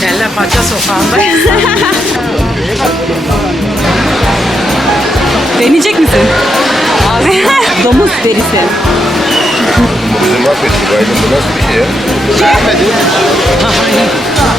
Kelle paça sokağındayız. Deneyecek misin? Domuz derisi. Bizi mahvetti. Bayram bu nasıl bir şey ya?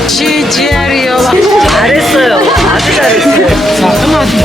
Çiğ ciğer yiyorlar. Arısı. Adı arısı. Sakın hadi.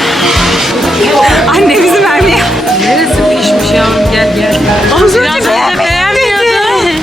Anne bizi vermiyor. Neresi pişmiş yavrum gel gel. Az önce Biraz önce beğenmiyordun.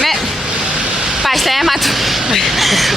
Ve başlayamadım.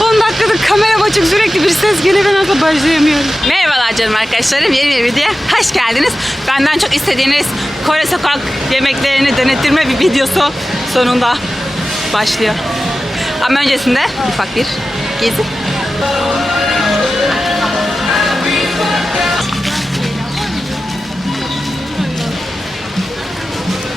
10 dakikadır kamera açık sürekli bir ses geliyor ben asla başlayamıyorum. Merhabalar canım arkadaşlarım. Yeni bir videoya hoş geldiniz. Benden çok istediğiniz Kore sokak yemeklerini denettirme bir videosu sonunda başlıyor. Ama öncesinde ufak bir gezi.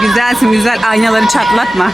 Güzelsin güzel aynaları çatlatma.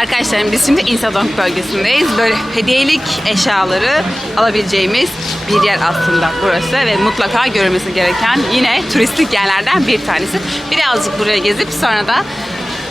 Arkadaşlarım biz şimdi Insadong bölgesindeyiz. Böyle hediyelik eşyaları alabileceğimiz bir yer aslında burası ve mutlaka görülmesi gereken yine turistik yerlerden bir tanesi. Birazcık buraya gezip sonra da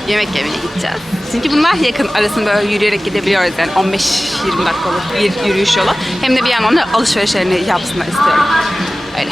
yemek yemeye gideceğiz. Çünkü bunlar yakın arasında böyle yürüyerek gidebiliyoruz yani 15-20 dakikalık bir yürüyüş yolu. Hem de bir yandan da alışverişlerini yapsınlar istiyorum. Öyle.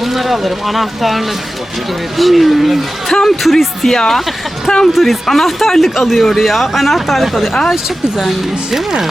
Bunları alırım. Anahtarlık gibi bir şey. Tam turist ya. Tam turist. Anahtarlık alıyor ya. Anahtarlık alıyor. Aa çok güzelmiş. Değil mi?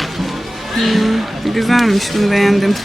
Güzelmiş bunu beğendim.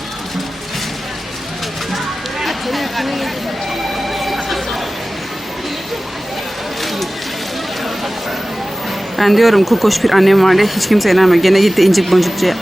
Ben diyorum kokoş bir annem vardı. Hiç kimse inanmıyor. Gene gitti incik boncukçuya.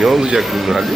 Ne olacak bunun hali?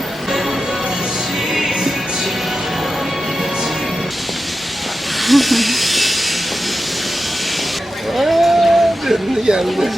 Aa, birini geldi.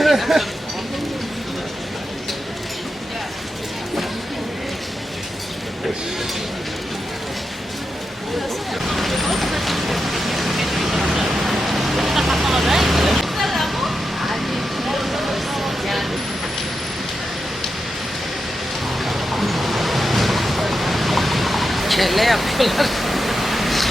Kelle yapıyorlar.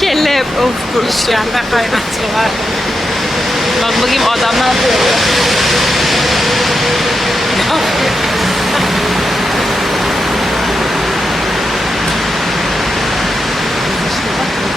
Kelle of kuruş. İşkembe kaynatıyorlar. Bak bakayım adam ne yapıyor.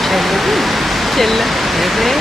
Kelle değil mi? Kelle. Evet.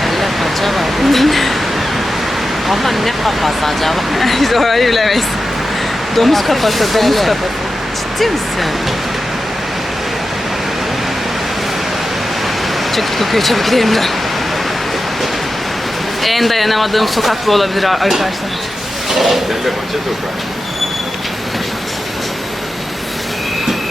Kelle paça var. Ama ne kafası acaba? Biz orayı bilemeyiz. Domuz kafası, domuz kafası. Ciddi misin? Kötü kokuyor çabuk gidelim buradan. En dayanamadığım sokak bu olabilir arkadaşlar.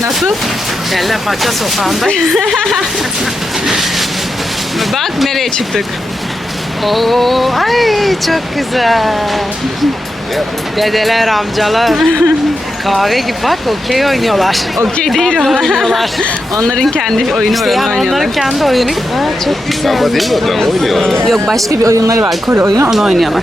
Nasıl? Kelle paça sokağındayız. Bak nereye çıktık. Oo, ay çok güzel. Dedeler, amcalar. Kahve gibi bak okey oynuyorlar. Okey değil onlar. oynuyorlar. Onların kendi oyunu İşte var, yani oynuyorlar. onların kendi oyunu. Aa, çok güzel. Ama değil mi adam oynuyorlar? Yok başka bir oyunları var. Kore oyunu onu oynuyorlar.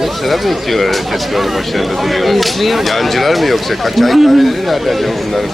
Ne sıra mı bekliyorlar herkes böyle başlarında duruyor? Yancılar mı yoksa? Kaç ay kahveleri nerede acaba bunların?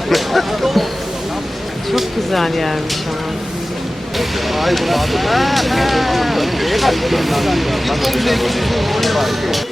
Çok güzel yermiş ama.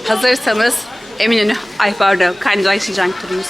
Hazırsanız Eminönü, ay pardon, Şincang turumuz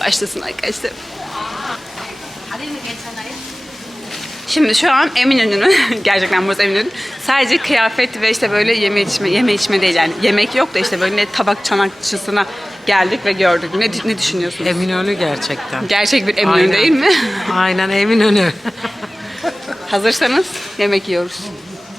başlasın arkadaşlar. Şimdi şu an Eminönü'nün, gerçekten burası Eminönü, sadece kıyafet ve işte böyle yeme içme, yeme içme değil yani yemek yok da işte böyle ne tabak çanakçısına geldik ve gördük. Ne, ne düşünüyorsunuz? Eminönü gerçekten. Gerçek bir Eminönü Aynen. değil mi? Aynen Eminönü. Hazırsanız yemek yiyoruz.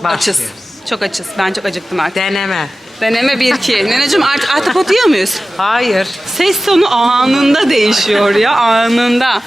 Açız. Çok açız. Ben çok acıktım artık. Deneme. Deneme 1 2. Neneciğim artık ahtapot yiyor muyuz? Hayır. Ses tonu anında değişiyor ya anında.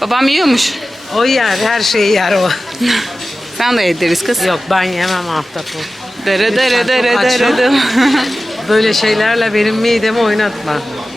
Babam yiyormuş. O yer, her şeyi yer o. Sen de yediriz kız. Yok ben yemem ahtapot. Dere dere dere çok dere açım. dere. Böyle şeylerle benim midemi oynatma.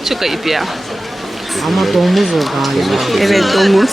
Çok ayıp ya. Ama domuz o galiba. Evet domuz.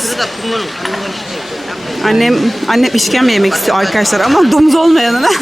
Annem annem işkembe yemek istiyor arkadaşlar ama domuz olmayanına.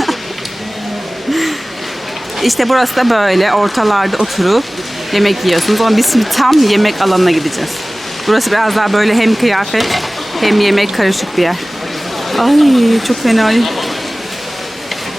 işte burası da böyle ortalarda oturup yemek yiyorsunuz ama biz şimdi tam yemek alanına gideceğiz. Burası biraz daha böyle hem kıyafet hem yemek karışık bir yer. Ay çok fena.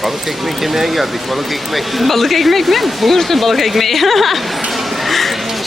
Balık ekmek yemeye geldik. Balık ekmek. Balık ekmek mi? Bulursun balık ekmeği.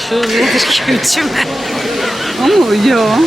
Şu nedir ki biçim? ama yok.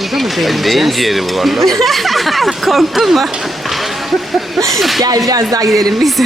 Burada mı Yani deneyeceğiz? neyin ciğeri bu anlamadım. Korktun mu? Gel biraz daha gidelim biz.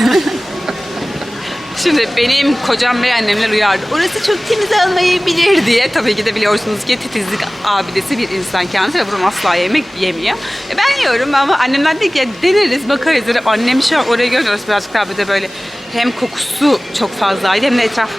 Şimdi benim kocam ve annemler uyardı. Orası çok temiz olmayabilir diye. Tabii ki de biliyorsunuz ki titizlik abidesi bir insan kendisi ve buradan asla yemek yemiyor. E ben yiyorum ama annemler dedi ki "Ya deneriz bakarız. Dedim. Annem şu an oraya görünce orası birazcık daha bir de böyle hem kokusu çok fazlaydı hem de etraf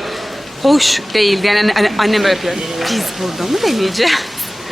hoş değildi. Yani anne- anne- annem böyle yapıyor. Biz burada mı deneyeceğiz?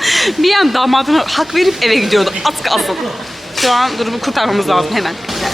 bir an damadıma hak verip eve gidiyordu. Az kalsın. Şu an durumu kurtarmamız lazım hemen.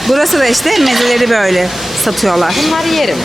Burası da işte mezeleri böyle satıyorlar. Bunları yerim.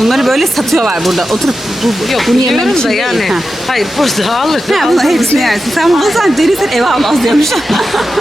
Bunları böyle satıyorlar burada. Oturup bu, Yok bunu biliyorum için da değil. yani. Ha. Hayır burada alırım. Ha, bunların hepsini yersin. Sen bunu sen denizden eve almaz diyormuş.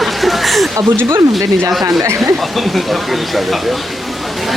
Abur cubur mu deneyeceksin sen de?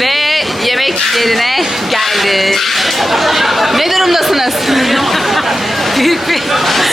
Ve yemek yerine geldi. Ne durumdasınız? Büyük bir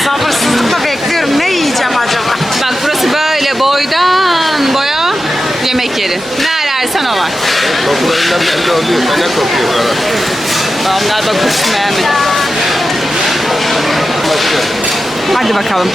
sabırsızlıkla bekliyorum. Ne yiyeceğim acaba? Bak burası böyle boydan boya yemek yeri. Ne ararsan o var. Kokularından belli oluyor. Fena kokuyor bana. Tamam galiba kokusunu beğenmedim. Başka. Hadi bakalım.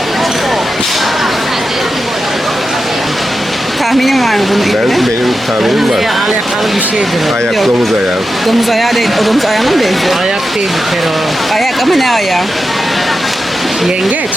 Tahminin var mı bunun Ben, ilgili? benim tahminim var. Ya alakalı bir şeydir o. Ayak Yok. domuz ayağı. Domuz ayağı değil. O domuz ayağına mı benziyor? Ayak değil bir kere o. Ayak ama ne ayağı? Yengeç.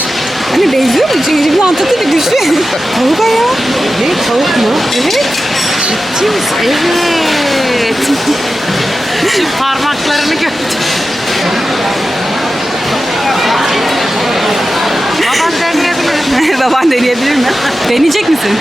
Hani benziyor mu? Çünkü bir mantıklı bir düşün. Tavuk ayağı. Ne tavuk mu? Evet. Ciddi misin? Evet. Şimdi parmaklarını gördüm. Babam deneyebilir. Baban deneyebilir mi? Deneyecek misin?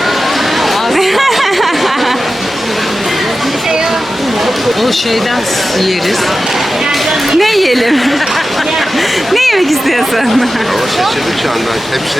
O şeyden yeriz. ne yiyelim? ne yemek istiyorsun? Ama şaşırdık şu anda. Hepsi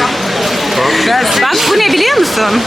tavuk, Bak bu ne biliyor musun?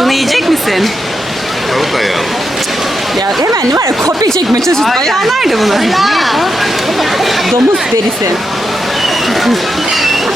Bunu yiyecek misin? tavuk ayağı. Ya hemen ne var ya kopya çekmeye çalışıyorsun. Ayağı nerede bunun? Domuz derisi.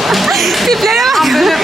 Tiplere bak. Böyle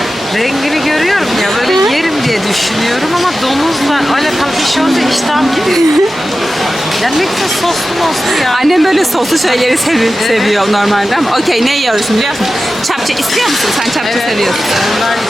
rengini görüyorum ya böyle yerim diye düşünüyorum ama domuzla alakalı bir şey olunca iştahım gidiyor. Ya ne güzel soslu moslu ya. Annem böyle soslu şeyleri sevi- seviyor normalde ama okey ne yiyoruz şimdi biliyor musun? Çapça istiyor musun? Sen çapça Evet. seviyorsun.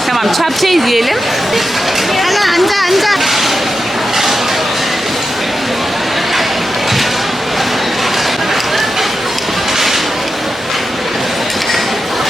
Tamam çapça izleyelim. Ana anca anca.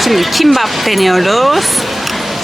Şimdi kimbap deniyoruz.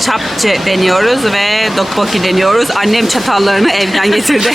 Çapçı deniyoruz ve dokboki deniyoruz. Annem çatallarını evden getirdi.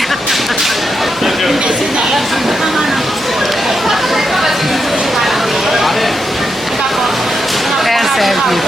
en sevdiğim.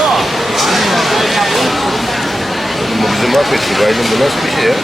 Bu bizi mahvetti. Bayılım bu nasıl bir şey ya?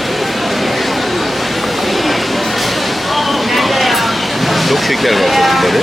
Çok şeker var tadında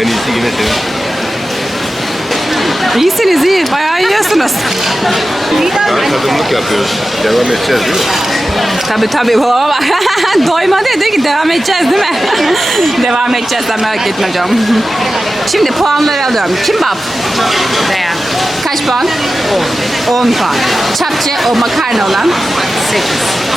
En iyisi yine senin. İyisiniz iyi. Bayağı yiyorsunuz. Daha tadımlık yapıyoruz. Devam edeceğiz değil mi? Tabii tabii babama bak. Doymadı dedi ki devam edeceğiz değil mi? devam edeceğiz sen merak etme canım. Şimdi puanları alıyorum. Kimbap. Beğen. Kaç puan? 10. 10 puan. Çapçı o makarna olan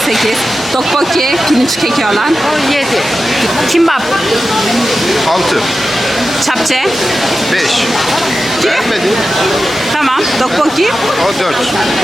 8. 8. Dokboki pirinç keki olan O 7. Kimbap. 6, Çapçı. 5. Beğenmedin. Tamam. Dokboki. O 4.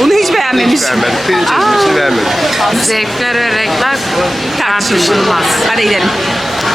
Onu hiç beğenmemiş. Hiç beğenmedim. Pirinç ezmesini beğenmedim. Zevkler ve renkler tartışılmaz. Hadi gidelim.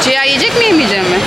Ciğer yiyecek mi yemeyecek mi?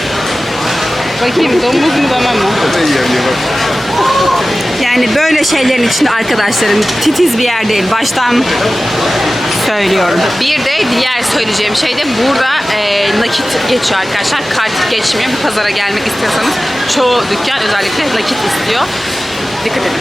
Bakayım domuz mu dana mı? O da bak. Yani böyle şeylerin içinde arkadaşlarım titiz bir yer değil. Baştan söylüyorum. Bir de diğer söyleyeceğim şey de burada e, nakit geçiyor arkadaşlar. Kart geçmiyor. Bir pazara gelmek istiyorsanız çoğu dükkan özellikle nakit istiyor. Dikkat edin.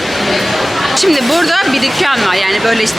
Şimdi burada bir dükkan var. Yani böyle işte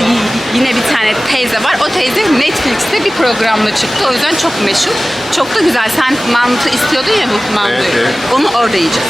yine bir tane teyze var. O teyze Netflix'te bir programla çıktı. O yüzden çok meşhur. Çok da güzel. Sen mantı istiyordun ya bu mantıyı. Evet, evet. Onu orada yiyeceğiz.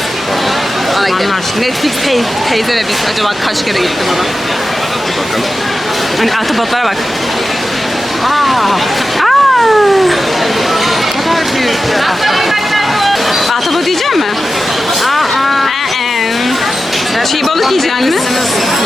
Ona gidelim. Netflix tey- teyze ve biz acaba kaç kere gittim ona? Bakalım. Hani ahtapotlara bak. Aa, Aa! ne kadar büyük ya. Ahtapot yiyecek mi? Aa, Çiğ balık yiyeceksin mi?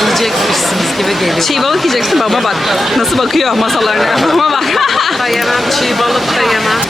Yiyecekmişsiniz gibi geliyor. Çiğ balık yiyeceksin baba bak. Nasıl bakıyor masalarına. Baba bak. da yemem, çiğ balık da yemem.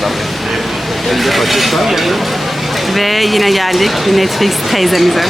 Ve yine geldik Netflix teyzemize.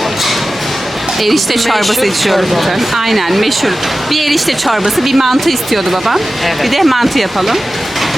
Erişte Meşhur çorbası içiyoruz çorba. Aynen meşhur. Bir erişte çorbası, bir mantı istiyordu babam. Evet. Bir de mantı yapalım.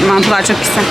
Mantılar çok güzel.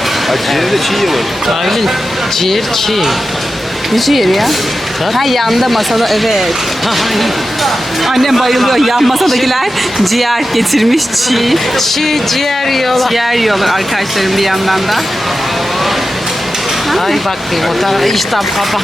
Ciğeri de çiğ yiyorlar. Aylin ciğer çiğ. Ne ciğeri ya? Ha yanda masada evet. Annem bayılıyor. Yan masadakiler ciğer getirmiş çiğ. Çiğ ciğer yiyorlar. Ciğer yiyorlar arkadaşlarım bir yandan da. Ay bak bir o tarafa iştah kapa.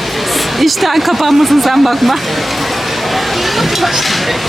İşten kapanmasın sen bakma.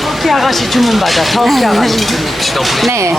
Tok yağışı cumun bada, tok yağışı. Ne?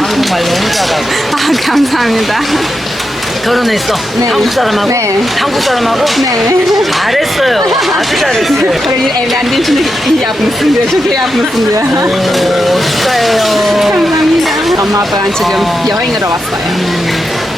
한국말 너무 잘하고. 아 감사합니다. 결혼했어. 네. 한국 사람하고. 네. 한국 사람하고. Ne? 잘했어요. 아주 잘했어요. Için de iyi yapmışsın diyor. Çok iyi yapmışsın diyor. 오, 축하해요. 감사합니다. 엄마 아빠랑 지금 여행을 왔어요.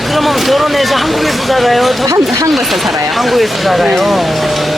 그러면 결혼해서 한국에서 살아요? 더 한, 한국에서 살아요. 한국에서 살아요.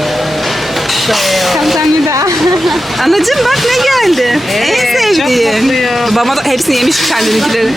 Kamsamnida. Anacığım bak ne geldi. Evet, en çok sevdiğim. Babam da hepsini yemiş kendininkileri.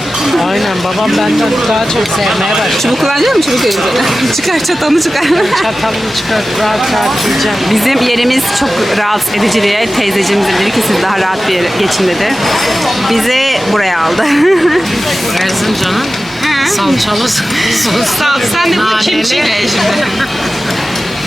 Aynen babam benden daha çok sevmeye başladı. Çubuk kullanıyor mu çubuk elinde? çıkar çatalını çıkar. Çatalını çıkarıp rahat rahat yiyeceğim. Bizim yerimiz çok rahatsız edici diye teyzeciğimiz dedi ki siz daha rahat bir yere geçin dedi. Bizi buraya aldı. Erzincan'ın salçalı sosu. Sağ. Sen de bu Naneli. kimçi rejimi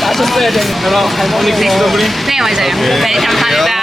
kimçiyle şimdi. Ne yapacağım? Ben kampanada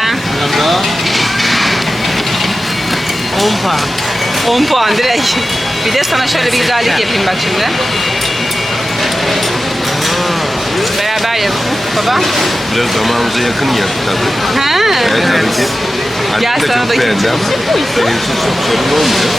10 puan. 10 puan direkt. Bir de sana şöyle bir güzellik yapayım bak şimdi. Beraber yapalım. Baba. Biraz damağımıza yakın ya tadı. Ha. Evet tabii ki. Annem Gel sana çok da beğendi ama benim için çok sorun olmuyor.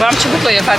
Babam çubukla yapar.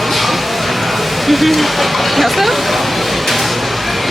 Nasıl?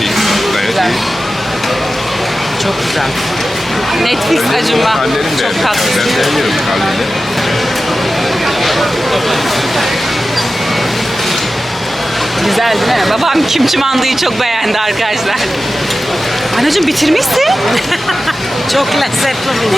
İyi, gayet Güzel. iyi. Çok güzel. Netflix acıma. Annenin de Çok tatlı. Ben beğeniyorum kahveni. Güzel değil mi? Babam kimçi mandıyı çok beğendi arkadaşlar. Anacığım bitirmişsin. Çok lezzetli bu.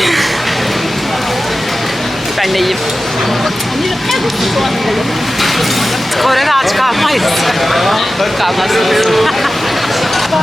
Ben de yiyeyim. Kore'de aç kalmayız. Kalmazsınız.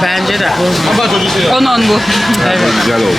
Bence de. On on bu. Güzel oldu.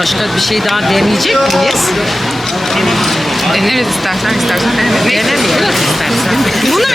Başka bir şey daha deneyecek miyiz? Deneriz istersen istersen deneriz. Denemeyelim istersen. Bunu mu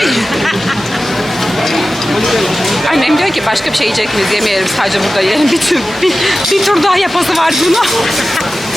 Annem diyor ki başka bir şey yiyecek miyiz yemeyelim sadece burada yiyelim. Bir, tur, bir, bir tur daha yapası var bunu.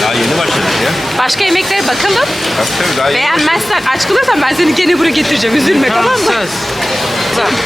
Daha yeni başladık ya. Başka yemeklere bakalım. Tabii tabii daha yeni. Beğenmezsen aç kalırsan ben seni gene buraya getireceğim. Üzülme tamam mı? Söz.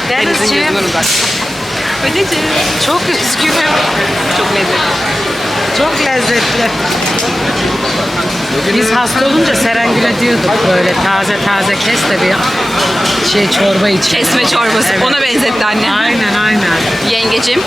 Deniz'in Denizciğim. Ödeciğim. Çok üzgünüm. Çok lezzetli. Çok lezzetli. Biz hasta olunca Serengil'e diyorduk böyle taze taze kes de bir şey çorba iç. Kesme çorbası. Evet. Ona benzetti annem. Aynen aynen. Yengecim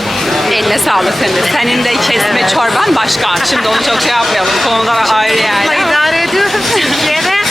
eline sağlık senin de. Senin de kesme çorban başka. Şimdi onu çok şey yapmayalım. Konular ayrı yani. Ama idare ediyorum Türkiye'de.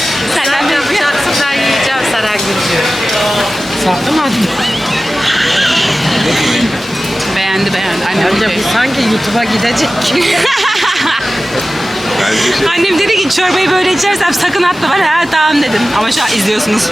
Sakın hadi. Beğendi beğendi. Annem Bence bu sanki YouTube'a gidecek gibi. Şey, Annem dedi ki çorbayı böyle içersem sakın atma. Ben ha tamam dedim. Ama şu an izliyorsunuz.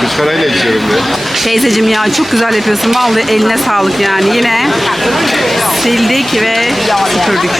kuşkarayla içiyorum diye. Teyzeciğim ya çok güzel yapıyorsun. Vallahi eline sağlık yani. Yine sildik ve süpürdük.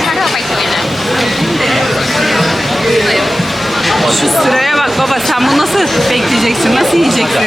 Şu sıraya bak baba sen bunu nasıl bekleyeceksin? Nasıl yiyeceksin?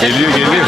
Geliyor geliyor.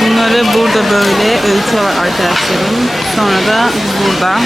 Bunları burada böyle öğütüyorlar arkadaşlarım. Sonra da burada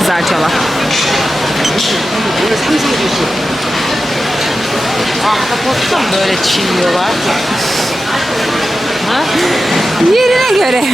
kızartıyorlar. Ahtapotu mı böyle çiğniyorlar? Ha? Yerine göre.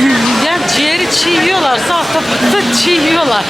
Ya ciğeri çiğniyorlarsa ahtapotu da çiğniyorlar.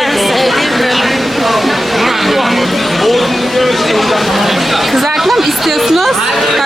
en sevdiğim bölüm. Kızartma mı istiyorsunuz?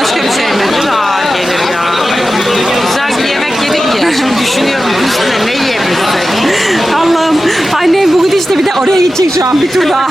Başka bir şey mi? Ağır gelir ya. Güzel bir yemek yedik ya. Şimdi düşünüyorum üstüne ne yiyebilirsek. Allah'ım annem bugün işte bir de oraya gidecek şu an bir tur daha.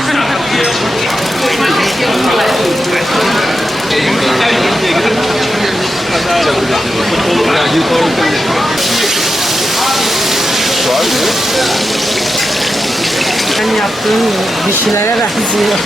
Ben yaptığım bir şeylere benziyor.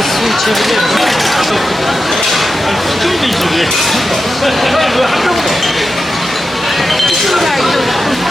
Bir su içebilir miyim?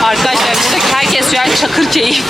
Arkadaşlar buradaki herkes şu an çakır keyif.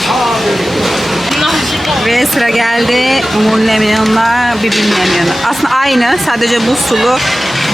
Ve sıra geldi mullemyonla biberlemyonu. Aslında aynı sadece bu sulu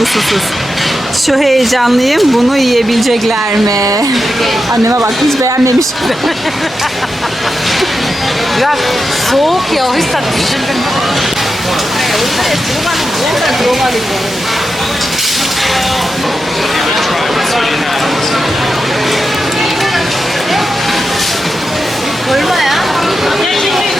bu susuz. Şu heyecanlıyım bunu yiyebilecekler mi? Anneme bak hiç beğenmemiş gibi. Biraz soğuk ya o 아, 옷에 들어가는 무언가 들어가겠고.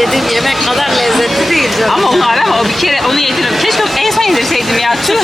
Yediğim yemek kadar lezzetli değil canım. Ama onu ara o bir kere onu yedirim. Keşke en son yedirseydim ya. Tüh.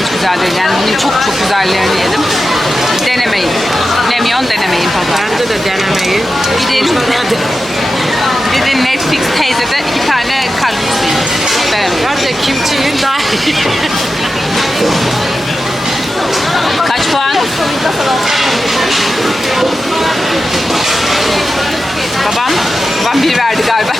Hiç güzel değil. Yani bunun çok çok güzellerini yedim. Denemeyin.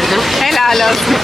Verdim. Helal olsun.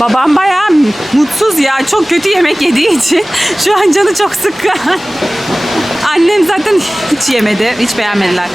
Babam bayağı mutsuz ya. Çok kötü yemek yediği için. Şu an canı çok sıkkın. Annem zaten hiç yemedi. Hiç beğenmediler.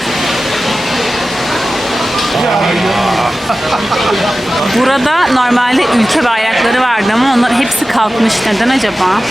Burada normalde ülke bayrakları vardı ama onlar hepsi kalkmış. Neden acaba?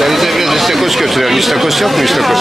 Denize biraz istakoz götürelim. İstakoz yok mu istakoz?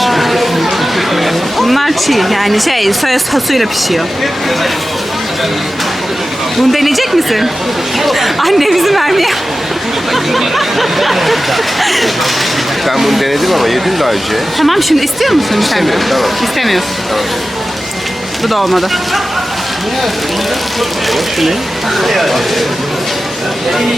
Bunlar çiğ yani şey soya sosuyla pişiyor. Bunu deneyecek misin? Anne bizim vermiyor. Ben bunu denedim ama yedim daha önce. Tamam şimdi istiyor musun sen? İstemiyorum, tamam. İstemiyorsun. Bu da olmadı.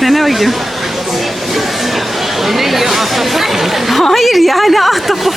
Dene bakayım. Ne yiyor? Ahtapot. Hayır yani ahtapot.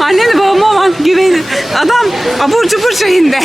Annemle babama olan güveni. Adam abur cubur şeyinde.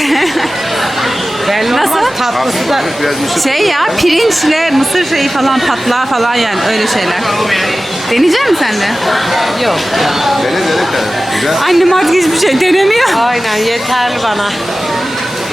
Belli Nasıl? olmaz. Tatlısı da mısır. şey ya pirinçle mısır şeyi falan patlağı falan yani öyle şeyler. Deneyecek misin sen de? yok. Dene dene dene. Güzel. Annem artık hiçbir şey denemiyor. Aynen yeterli bana.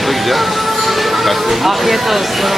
Bu da güzel. Tatlı. Afiyet olsun.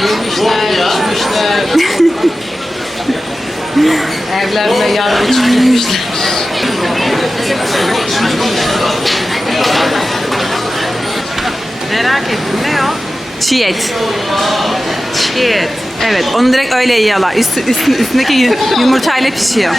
Yemişler, içmişler. Evlerine yardım çıkmışlar. Merak ettim. Ne o? Çiğ et. Çiğ et. Evet onu direkt öyle yiyorlar. Üstü, üstün, üstündeki yu- yumurtayla pişiyor.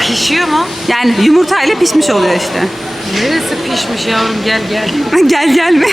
Pişiyor mu? Yani yumurtayla pişmiş oluyor işte. Neresi pişmiş yavrum gel gel. gel gelme.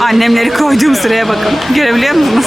Annemleri koyduğum sıraya bakın. Görebiliyor musunuz?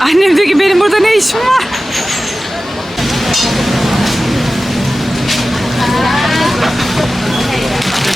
Annem diyor ki benim burada ne işim var?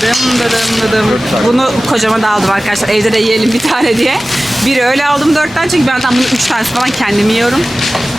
Dıdım dıdım dıdım. Bunu kocama da aldım arkadaşlar. Evde de yiyelim bir tane diye. Biri öyle aldım dörtten çünkü ben zaten bunu üç tanesi falan kendim yiyorum.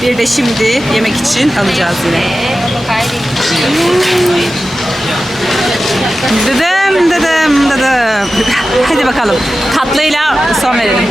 Bir de şimdi yemek için alacağız yine. Dıdım dıdım dıdım. Hadi bakalım. Tatlıyla son verelim.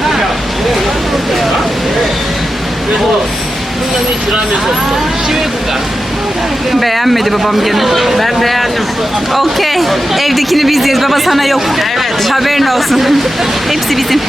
Beğenmedi babam gene. Ben beğendim. Okey. Evdekini biz yeriz. Baba sana yok. Evet. Haberin olsun. Hepsi bizim.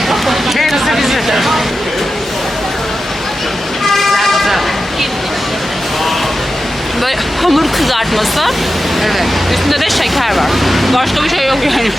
Hepsi bizim. Böyle hamur kızartması. Evet. Üstünde de şeker var. Başka bir şey yok yani.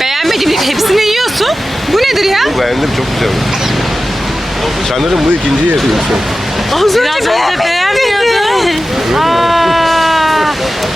Beğenmediğim hepsini yiyorsun. Bu nedir ya? Bu beğendim çok güzel. Sanırım bu ikinci yerim. Az Biraz önce beğenmiyordun.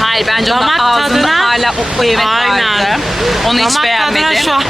Hayır bence onun Damak ağzında tadına- hala o, o yemek Aynen. vardı. Onu hiç Damak beğenmedim. tadına şu an-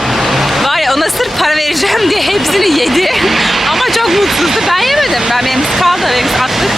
Var ya ona sırf para vereceğim diye hepsini yedi. Ama çok mutsuzdu. Ben yemedim. Ben benim kaldı. Benim attık.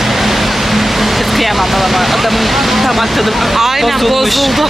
Kıyamam babama. Adamın damak tadı Aynen bozulmuş. bozuldu.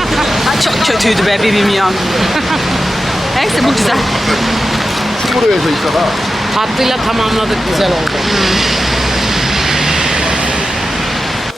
Çok kötüydü be bir milyon. Neyse bu güzel. Şu buraya işte ha. Tatlıyla tamamladık güzel oldu.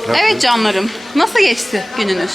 Evet canlarım. Nasıl geçti gününüz?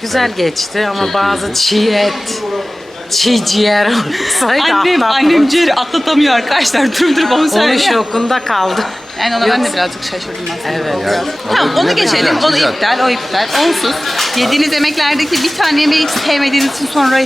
Güzel geçti ama bazı çiğ et, çiğ ciğer olsaydı Annem, atlatmadım. annem ciğeri atlatamıyor arkadaşlar. Durup durup onu Onun söylüyor. şokunda kaldı. Yani ona ben de birazcık şaşırdım aslında. Evet. Biraz. Yani, Tamam ama onu geçelim. onu güzel. iptal, o iptal. Onsuz. Yediğiniz yemeklerdeki bir tane yemeği hiç sevmediğiniz için sonra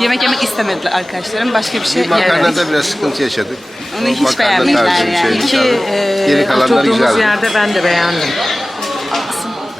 yemek yemek istemediler arkadaşlarım. Başka bir şey Bir yemedik. makarnada biraz sıkıntı yaşadık. Onu hiç Makarna beğenmediler tarzı bir yani. şeydi Ki tabii. e, Geri kalanlar oturduğumuz güzeldi. yerde ben de beğendim.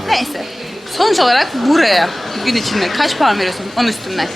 Neyse. Sonuç olarak buraya gün içinde kaç puan veriyorsun? 10 üstünden.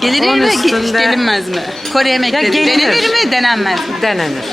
Gelir mi, üstünde- gelinmez mi? Kore yemekleri gelinir. denenir mi, denenmez mi? Denenir.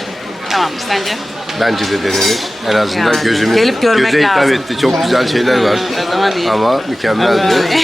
Tamam sence? Bence de denenir. En azından Yani gözümüz gelip görmek göze hitap lazım. etti. Çok güzel şeyler var. O zaman iyi. Ama mükemmeldi.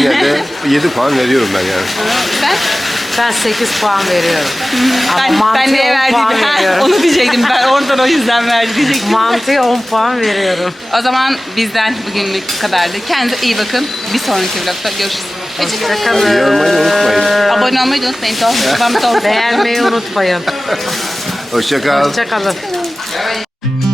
Yine de 7 puan veriyorum ben yani. Ben Ben 8 puan veriyorum. Ama ben, ben mantıya neye 10 puan verdiydim? Ha, veriyorum. onu diyecektim. Ben oradan o yüzden verdi diyecektim. Mantıya 10 puan veriyorum. O zaman bizden bugünlük bu kadardı. Kendinize iyi bakın. Bir sonraki vlogda görüşürüz. Hoşçakalın. Unutmayın. Abone olmayı da unutmayın. Tamam. Babam olsun. Beğenmeyi unutmayın. Hoşça kal. Hoşçakalın.